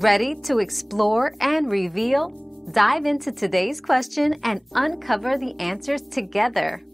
Ready to explore and reveal? Dive into today's question and uncover the answers together.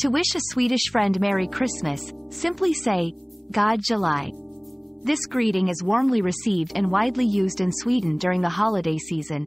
To wish a Swedish friend Merry Christmas, simply say, God Jul. This greeting is warmly received and widely used in Sweden during the holiday season.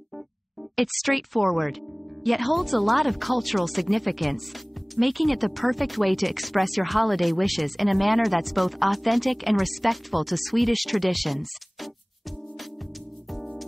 It's straightforward, yet holds a lot of cultural significance, making it the perfect way to express your holiday wishes in a manner that's both authentic and respectful to Swedish traditions.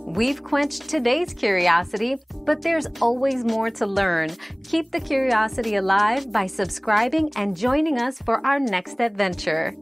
We've quenched today's curiosity, but there's always more to learn. Keep the curiosity alive by subscribing and joining us for our next adventure.